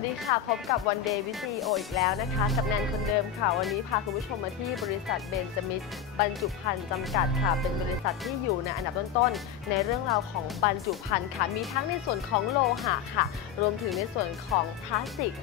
วัสดีค่ะ พบกับวันเดย์วิซีโออีกแล้วนะคะ กับแนนคนเดิมค่ะ วันนี้พาคุณผู้ชมมาที่บริษัทเบนจามิดบรรจุภัณฑ์จำกัดค่ะ เป็นบริษัทที่อยู่ในอันดับต้นๆในเรื่องราวของบรรจุภัณฑ์ค่ะ มีทั้งในส่วนของโลหะค่ะ รวมถึงในส่วนของพลาสติก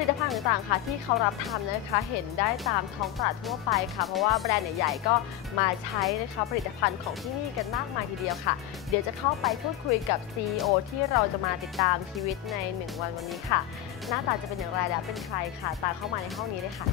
ผลิตภัณฑ์ต่างๆค่ะ ที่เขารับทำนะคะ เห็นได้ตามท้องตลาดทั่วไปค่ะ เพราะว่าแบรนด์ใหญ่ๆก็มาใช้นะคะผลิตภัณฑ์ของที่นี่กันมากมายทีเดียวค่ะ เดี๋ยวจะเข้าไปพูดคุยกับ CEO ที่เราจะมาติดตามชีวิตใน 1 วันวันนี้ค่ะ หน้าตาจะเป็นอย่างไรและเป็นใครค่ะ ตามเข้ามาในห้องนี้เลยค่ะ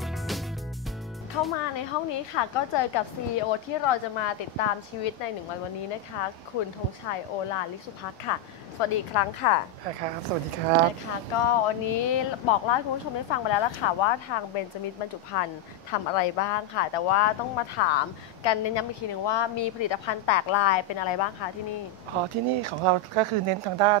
มาในห้องนี้ค่ะ ก็เจอกับ CEO ที่เราจะมาติดตามชีวิตในหนึ่งวันวันนี้นะคะ คุณธงชัยโอลาลิสุพักค่ะ สวัสดีอีกครั้งค่ะครับ สวัสดีครับ นะคะ ก็วันนี้บอกเล่าให้คุณผู้ชมได้ฟังไปแล้วล่ะค่ะ ว่าทางเบนจามิดบรรจุภัณฑ์ทำอะไรบ้างค่ะ แต่ว่าต้องมาถามกันเน้นย้ำอีกทีหนึ่งว่ามีผลิตภัณฑ์แตกลายเป็นอะไรบ้างคะที่นี่ อ๋อที่นี่ของเราก็คือเน้นทางด้าน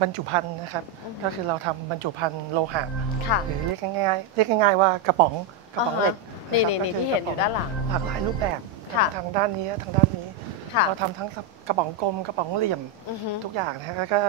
บรรจุภัณฑ์นะครับ อือฮึก็คือเราทำบรรจุภัณฑ์โลหะค่ะ หรือเรียกง่ายๆเรียกง่ายๆว่ากระป๋องกระป๋องเหล็กนี่ะค รับนี่นี่ก็คืที่เห็นอยู่ด้านหลัง หลากหลายรูปแบบค่ะทางด้านนี้ทางด้านนี้ ค่ะเราทำทั้งกระป๋องกลมกระป๋องเหลี่ยมอือฮึทุกอย่างนะฮะแล้วก็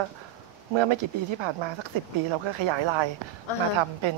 เมื่อไม่กี่ปีที่ผ่านมาสักสิปีเราก็ขยายลายอ่าฮะมาทำเป็น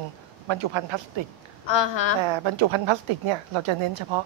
บรรจุภัณฑ์พลาสติกอ่าฮะแต่บรรจุภัณฑ์พลาสติกเนี่ยเราจะเน้นเฉพาะ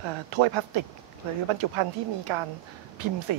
เอ่อถ้วยพลาสติก หรือบรรจุภัณฑ์ที่มีการพิมพ์สี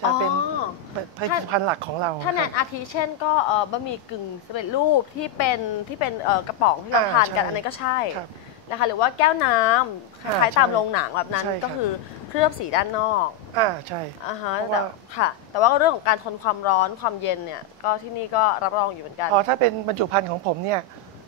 จะเป็นอ๋อผลิตภัณฑ์หลักของเรา ถ้าแนนครับอาทิเช่นก็เอ่อบะหมี่กึ่งสำเร็จรูปที่เป็นที่เป็นเอ่อกระป๋องที่เราอ่าทานกันใช่อันนี้นก็ใช่ครับ นะคะหรือว่าแก้วน้ำคอ่าล้ายๆตามใช่โรงหนังแบบนั้นใช่ครับ ก็คือเคลือบสีด้านนอกอ่าใช่ อ่าฮะเพราะแต่ว่า ค่ะ แต่ว่าเรื่องของการทนความร้อนความเย็นเนี่ยก็ที่นี่ก็รับรองอยู่เหมือนกันพอถ้าเป็นบรรจุภัณฑ์ของผมเนี่ย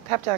แทบจะ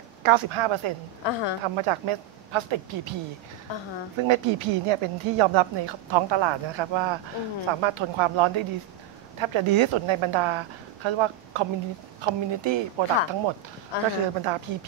95%อ่าฮะทำมาจากเม็ดพลาสติก PP อ่าฮะ ซึ่งเม็ด PP เนี่ยเป็นที่ยอมรับในท้องตลาดนะครับว่าอืม สามารถทนความร้อนได้ดี แทบจะดีที่สุดในบรรดาเขาเรียกว่า community community product ทั้งหมดาฮะ ก็คือบรรดา PP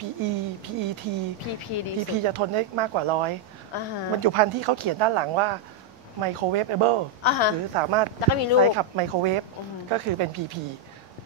PE PET PP ดี PP สุดจะทนได้มากกว่าร้อยอ่าฮะ บรรจุภัณฑ์ที่เขาเขียนด้านหลังว่า microwavable อ่าฮะหรือสามารถแล้วก็มีรูปใช้ขับไมโครเวฟอืมก็คือเป็น PP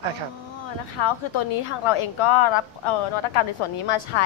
นะครับ อ๋อนะคะก็คือตัวนี้ทางเราเองก็รับเอ่อนวัตกรรมในส่วนนี้มาใช้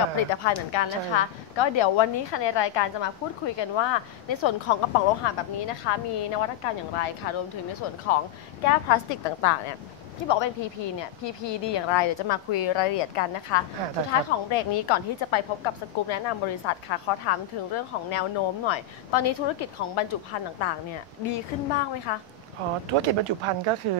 กับอ่าผลิตภัณฑ์เหมือนกันนะคะใช่ก็เดี๋ยววันนี้ค่ะในรายการจะมาพูดคุยกันว่า ในส่วนของกระป๋องโลหะแบบนี้นะคะ มีนวัตกรรมอย่างไรค่ะ รวมถึงในส่วนของแก้วพลาสติกต่างๆเนี่ย ที่บอกว่าเป็น PP เนี่ย PP ดีอย่างไรเดี๋ยวจะมาคุยรายละเอียดกันนะคะ อ่าได้สุดท้ายครับของเบรกนี้ก่อนที่จะไปพบกับสกู๊ปแนะนำบริษัทค่ะขอถามถึงเรื่องของแนวโน้มหน่อย ตอนนี้ธุรกิจของบรรจุภัณฑ์ต่างๆ เนี่ยดีขึ้นบ้างไหมคะ อ๋อธุรกิจบรรจุภัณฑ์ก็คือ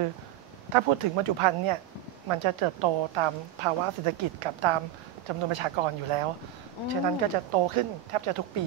ถ้าพูดถึงบรรจุภัณฑ์เนี่ยมันจะเติบโตตามภาวะเศรษฐกิจกับตามจำนวนประชากรอยู่แล้ว อืม ฉะนั้นก็จะโตขึ้นแทบจะทุกปี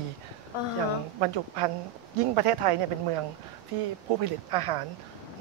อ่าฮะอย่างบรรจุภัณฑ์ยิ่งประเทศไทยเนี่ยเป็นเมืองที่ผู้ผลิตอาหาร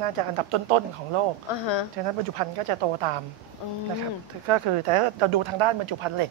น่าจะอันดับต้นๆของโลกอ่าฮะฉะนั้นบรรจุภัณฑ์ก็จะโตตามอืมนะครับก็คือแต่ถ้าเราดูทางด้านบรรจุภัณฑ์เหล็ก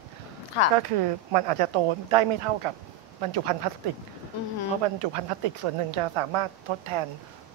ค่ะก็คือมันอาจจะโตได้ไม่เท่ากับบรรจุภัณฑ์พลาสติก อือฮึเพราะบรรจุภัณฑ์พลาสติกส่วนหนึ่งจะสามารถทดแทน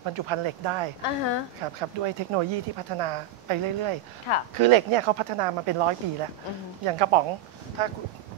บรรจุภัณฑ์เหล็กได้อ่าฮะครับครับด้วยเทคโนโลยีที่พัฒนาไปเรื่อย ค่ะๆ คือเหล็กเนี่ยเขาพัฒนามาเป็นร้อยปีแล้ว อือฮึอย่างกระป๋องถ้า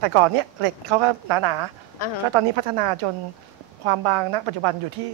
แต่ก่อนเนี่ยเหล็กเขาก็หนาอ่าฮะๆก็ตอนนี้พัฒนาจนความบางณปัจจุบันอยู่ที่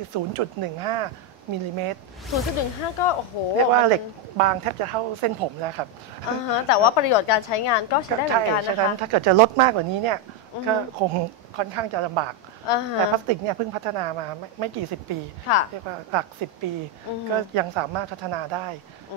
0.15 มิลลิเมตร ศูนย์จุดหนึ่งห้าก็ โอ้โหเรียกว่ามันเหล็กบางแทบจะเท่าเส้นผมแล้วครับอ่าฮะแต่ว่าประโยชน์การใช้งานก็ใช้ได้เหมือนกันฉะนะนั้คะนถ้าเกิดจะลดมากกว่านี้เนี่ยอือฮึ ก็คงค่อนข้างจะลำบาก อ่าฮะ แต่พลาสติกเนี่ยเพิ่งพัฒนามาไม่ไม่กี่สิบปี ค่ะเรียกว่าหลักสิบปี อือฮึ ก็ยังสามารถพัฒนาได้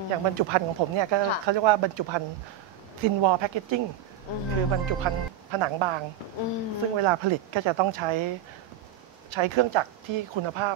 ม อย่างบรรจุภัณฑ์ของผมเนี่ยก็ค่ะ เขาเรียกว่าบรรจุภัณฑ์ทินวอลแพคเกจิ้งมคือบรรจุภัณฑ์ผนังบาง มซึ่งเวลาผลิตก็จะต้องใช้ใช้เครื่องจักรที่คุณภาพ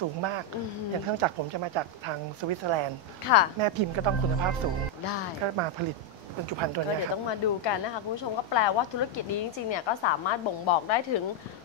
สูงมากอืมอย่างเครื่องจักรผมจะมาจากทางสวิตเซอร์แลนด์ค่ะแม่พิมพ์ก็ต้องคุณภาพสูงได้ก็มาผลิตบรรจุภัณฑ์ตัวก็เนี้ยเดี๋ยวครัต้บองมาดูกันนะคะคุณผู้ชมก็แปลว่าธุรกิจนี้จริงๆเนี่ยก็สามารถบ่งบอกได้ถึง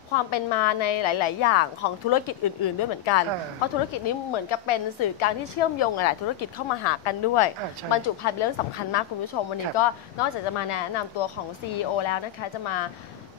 ความเป็นมาในหลาย ๆ อย่างของธุรกิจอื่น ๆ ด้วยเหมือนกันอ่าเพราะธุรกิจนี้เหมือนกับเป็นสื่อกลางที่เชื่อมโยงหลาย ๆ ธุรกิจเข้ามาหากันด้วยอ่าใช่บรรจุภัณฑ์เป็นเรื่องสำคัญมากคุณผู้ชม วันนี้ครับก็นอกจากจะมาแนะนำตัวของ CEO แล้วนะคะจะมา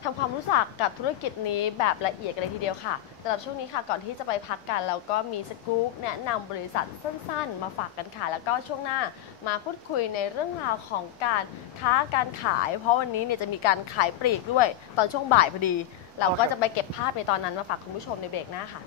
ทำความรู้จักกับธุรกิจนี้แบบละเอียดกันเลยทีเดียวค่ะสำหรับช่วงนี้ค่ะก่อนที่จะไปพักกันเราก็มีสกู๊ปแนะนำบริษัทสั้นๆ มาฝากกันค่ะ แล้วก็ช่วงหน้ามาพูดคุยในเรื่องราวของการค้าการขาย เพราะวันนี้เนี่ยจะมีการขายปลีกด้วย ตอนช่วงบ่ายพอดี เราก็จะไปเก็บภาพในตอนนั้นมาฝากคุณผู้ชมในเบรกหน้าค่ะ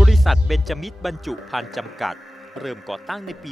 บริษัทเบนจามิตรบรรจุภัณฑ์จำกัด เริ่มก่อตั้งในปี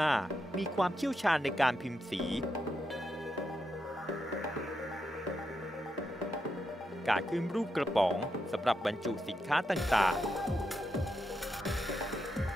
2525 มีความเชี่ยวชาญในการพิมพ์สี การขึ้นรูปกระป๋องสำหรับบรรจุสินค้าต่างๆ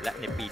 และในปี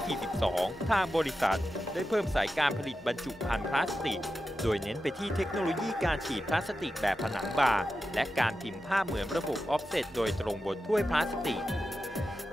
2542 ทางบริษัทได้เพิ่มสายการผลิตบรรจุภัณฑ์พลาสติก โดยเน้นไปที่เทคโนโลยีการฉีดพลาสติกแบบผนังบาง และการพิมพ์ภาพเหมือนระบบออฟเซตโดยตรงบนถ้วยพลาสติก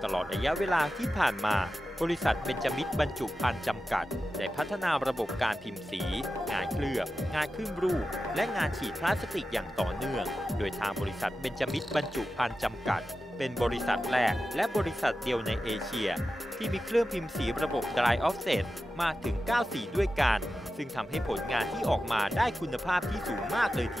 ตลอดระยะเวลาที่ผ่านมา บริษัทเบญจมิตรบรรจุภัณฑ์จำกัด ได้พัฒนาระบบการพิมพ์สี งานเคลือบ งานขึ้นรูป และงานฉีดพลาสติกอย่างต่อเนื่อง โดยทางบริษัทเบญจมิตรบรรจุภัณฑ์จำกัด เป็นบริษัทแรก และบริษัทเดียวในเอเชีย ที่มีเครื่องพิมพ์สีระบบ Dry Offset มากถึง 9 สีด้วยกัน ซึ่งทำให้ผลงานที่ออกมาได้คุณภาพที่สูงมากเลยที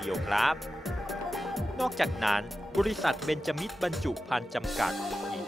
เดียวครับนอกจากนั้น บริษัทเบญจมิตรบรรจุภัณฑ์จำกัด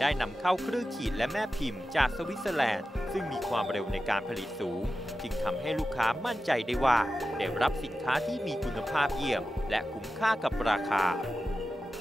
ได้นำเข้าเครื่องฉีดและแม่พิมพ์จากสวิตเซอร์แลนด์ ซึ่งมีความเร็วในการผลิตสูง จึงทำให้ลูกค้ามั่นใจได้ว่า ได้รับสินค้าที่มีคุณภาพเยี่ยม และคุ้มค่ากับราคา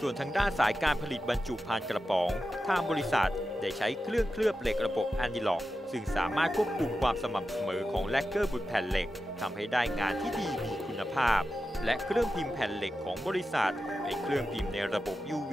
ส่วนทางด้านสายการผลิตบรรจุภัณฑ์กระป๋อง ทางบริษัทได้ใช้เครื่องเคลือบเหล็กระบบแอนดิล็อก ซึ่งสามารถควบคุมความสม่ำเสมอของแลกเกอร์บนแผ่นเหล็กทำให้ได้งานที่ดีมีคุณภาพ และเครื่องพิมพ์แผ่นเหล็กของบริษัท เป็นเครื่องพิมพ์ในระบบ UV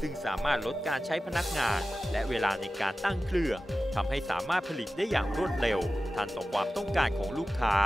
ซึ่งสามารถลดการใช้พนักงาน และเวลาในการตั้งเครื่องทำให้สามารถผลิตได้อย่างรวดเร็ว ทันต่อความต้องการของลูกค้า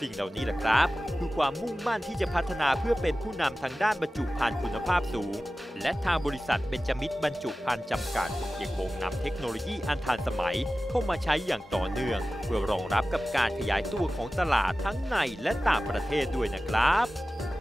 สิ่งเหล่านี้แหละครับ คือความมุ่งมั่นที่จะพัฒนาเพื่อเป็นผู้นำทางด้านบรรจุภัณฑ์คุณภาพสูง และทางบริษัทเบญจมิตรบรรจุภัณฑ์จำกัดยังคงนำเทคโนโลยีอันทันสมัย เข้ามาใช้อย่างต่อเนื่อง เพื่อรองรับกับการขยายตัวของตลาดทั้งในและต่างประเทศด้วยนะครับ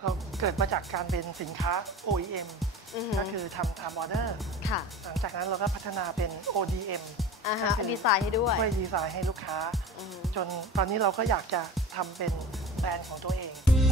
เราเกิดมาจากการเป็นสินค้า OEM อือก็ฮึคือทำตามออเดอร์ค่ะหลังจากนั้นเราก็พัฒนาเป็น ODM อ่าฮะก็คือดีไซน์ให้ด้วยช่วยดีไซน์ให้ลูกค้าอืมจนตอนนี้เราก็อยากจะ ทำเป็นแบรนด์ของตัวเอง